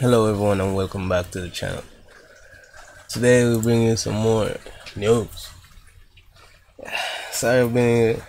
Hello everyone and welcome back to the channel. Today we bring you some more news. Sorry I've been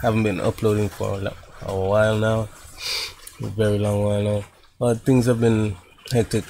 haven't been uploading for a, while now, a very long while now. But things have been hectic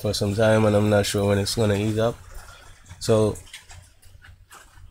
for some time and I'm not sure when it's gonna ease up. So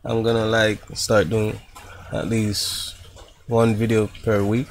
I'm gonna like start doing at least one video per week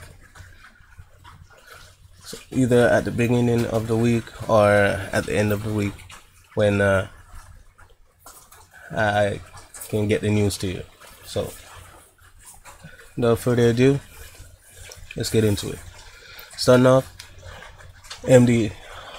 either at the beginning of the week or at the end of the week when uh, I can get the news to you. So, without further ado, let's get into it. Starting off, AMD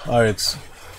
RX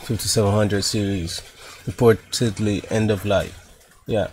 5700 series reportedly end of life. Yeah.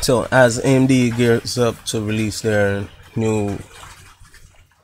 So, as AMD gears up to release their new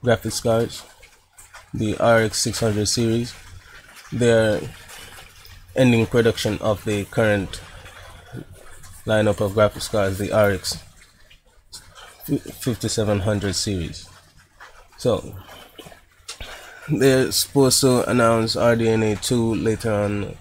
graphics cards, the RX 600 series. They're ending production of the current lineup of graphics cards, the RX 5700 series. So they're supposed to announce RDNA 2 later on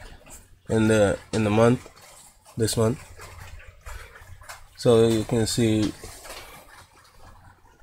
in the in the month, this month. So you can see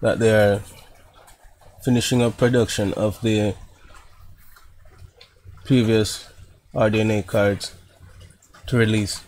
that they're finishing up production of the previous RDNA cards to release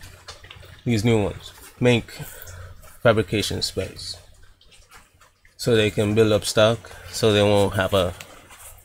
these new ones. Make fabrication space so they can build up stock so they won't have a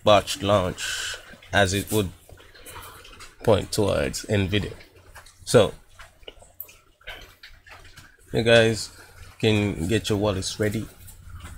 botched launch as it would point towards NVIDIA. So, you guys can get your wallets ready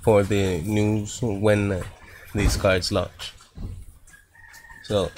for the news when these cards launch. So,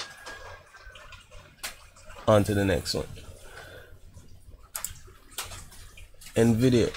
on to the next one. NVIDIA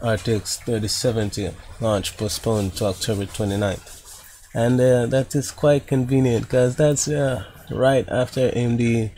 RTX 3070 launch postponed to October 29th. And uh, that is quite convenient because that's uh, right after AMD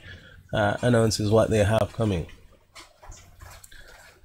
uh, announces what they have coming.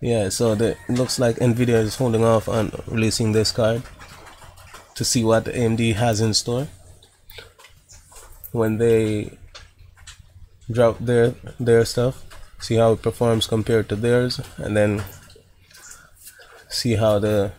Yeah, so the, it looks like NVIDIA is holding off on releasing this card to see what AMD has in store. When they drop their their stuff see how it performs compared to theirs and then see how the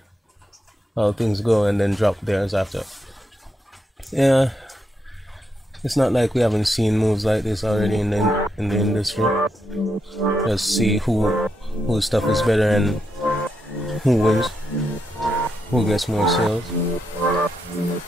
how things go and then drop theirs after. Yeah it's not like we haven't seen moves like this already in the in the industry. Just see who whose stuff is better and who wins who gets more sales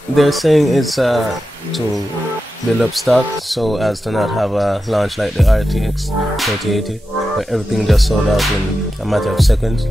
they're saying it's uh, to build up stock so as to not have a launch like the RTX 3080 where everything just sold out in a matter of seconds.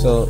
So,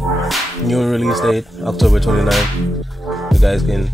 new release date October 29th. You guys can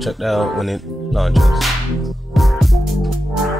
check that out when it launches.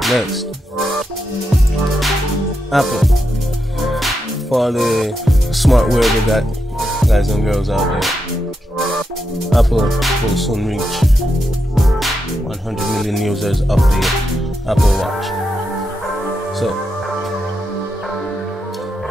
Next, Apple for the smart they got guys and girls out there. Apple will soon reach 100 million users of the Apple Watch. So,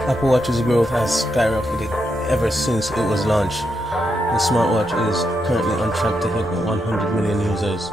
Apple Watch's growth has skyrocketed ever since it was launched. The smartwatch is currently on track to hit 100 million users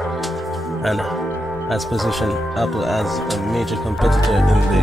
and has positioned Apple as a major competitor in the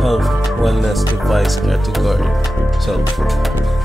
health wellness device category. So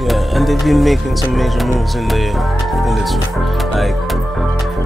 yeah, and they've been making some major moves in the industry, like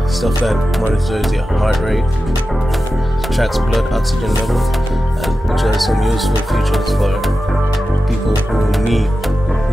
stuff that monitors your heart rate, tracks blood oxygen level, and which are some useful features for people who need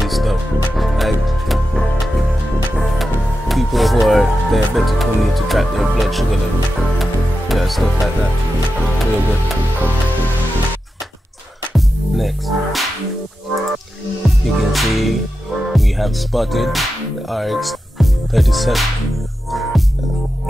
this stuff, like people who are diabetic who need to track their blood sugar level, yeah, stuff like that, real good. Next. You can see we have spotted the RX 37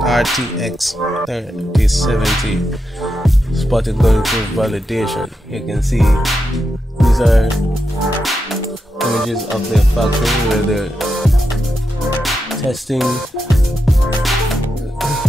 RTX 3070 spotted going through validation. You can see these are images of the factory where they're testing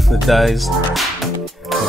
the dies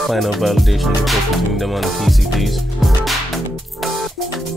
final validation before putting them on the PCBs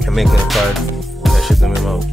and making a card and ship them out.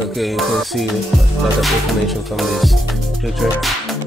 Okay, you can see a lot of information from this picture.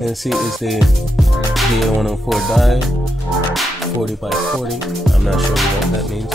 And see it's the GA104 die. 40 by 40 I'm not sure what that means.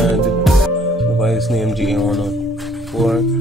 And the device name GA104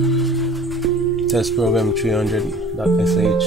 test program 300.sh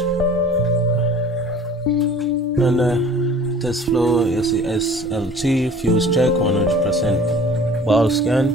uh, test flow SLT fuse check 100% ball scan.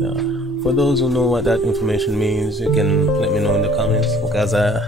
Yeah. for those who know what that information means you can let me know in the comments because I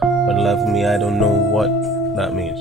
for the life of me I don't know what that means.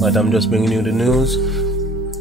But I'm just bringing you the news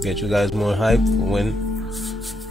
get you guys more hype when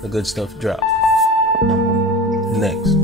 the good stuff drop. Next.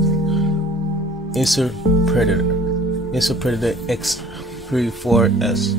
Acer Predator. Acer Predator X34S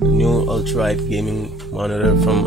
new ultralight gaming monitor from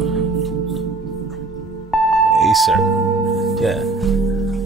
Acer. Yeah.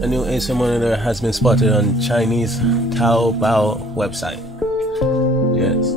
A new Acer monitor has been spotted on Chinese Taobao website. Yes.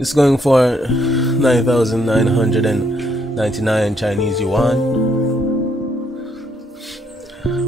It's going for 9,999 Chinese yuan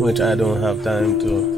which I don't have time to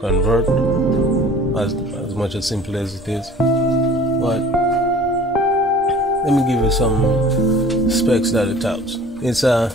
convert as, as much as simple as it is but let me give you some specs that it touts it's a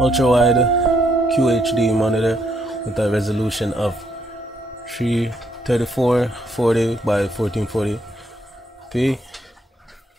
ultra wide QHD monitor with a resolution of 334 40 by 1440p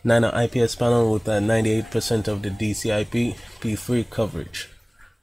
nano IPS panel with a 98% of the DCI-P P3 coverage.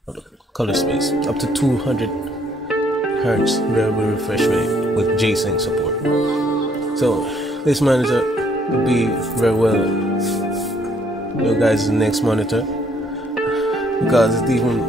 Of the color space up to 200 hertz variable refresh rate with G-Sync support. So this monitor will be very well your guys' next monitor because it even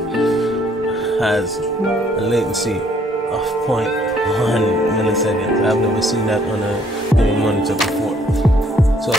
has a latency of 0.1 milliseconds. I've never seen that on a, monitor before. So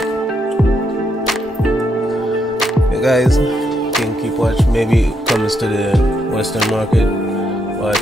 you guys can keep watch. Maybe it comes to the Western market, but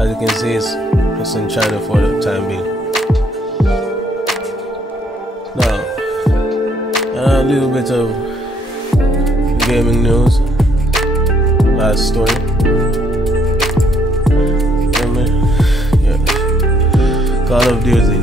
as you can see it's just in China for the time being a little bit of gaming news. Last story. Yeah. Call of Duty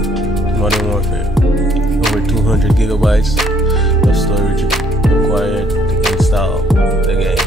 Modern Warfare. Over 200 gigabytes of storage required to install the game.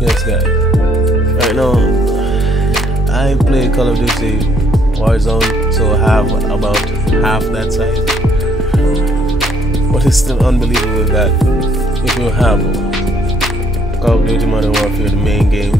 Yes guys. Right now I play Call of Duty Warzone, so I have about half that size. But it's still unbelievable that if you have Call of Duty Modern Warfare, the main game,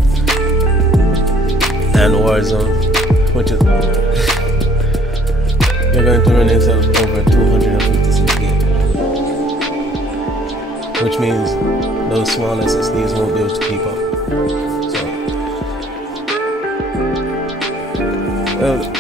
and Warzone, which is you're going to run into over 256 games, which means those small SSDs won't be able to keep up. Well,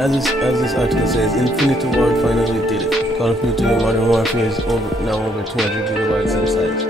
as this, as this article says, Infinity Ward finally did it. Call of Duty Modern Warfare is over, now over 200 gigabytes in size.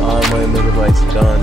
All my megabytes gone,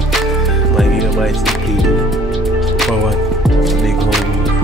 my gigabytes depleted. For what? A big hole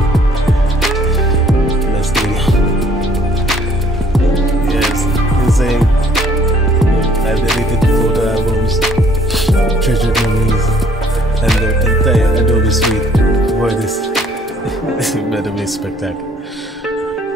be spectacular.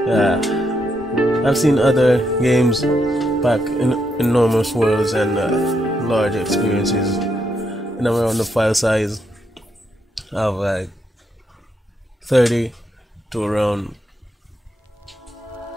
Yeah, I've seen other games back in enormous worlds and uh, large experiences and I'm around the file size of like 30 to around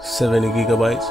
70 gigabytes.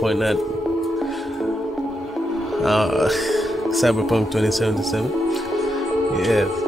Point that. Uh, Cyberpunk 2077. Yeah.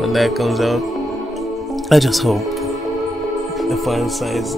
When that comes out, I just hope the file size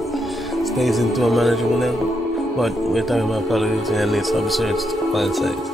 stays into a manageable level. But we're talking about Duty and it's absurd file size.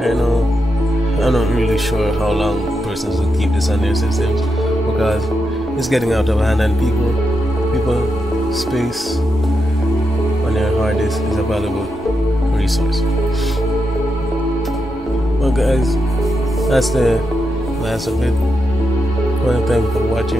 I know I'm not really sure how long persons will keep this on their systems because it's getting out of hand and people people space on their hard disk is a valuable resource. Well guys, that's the last of it. To thank you for watching.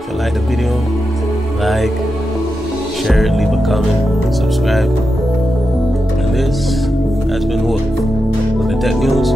If you like the video, like, share it, leave a comment, subscribe. And this has been Wolf with the tech news.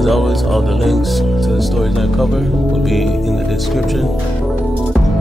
As always, all the links to the stories I cover will be in the description.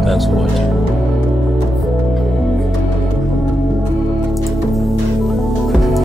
Thanks for watching.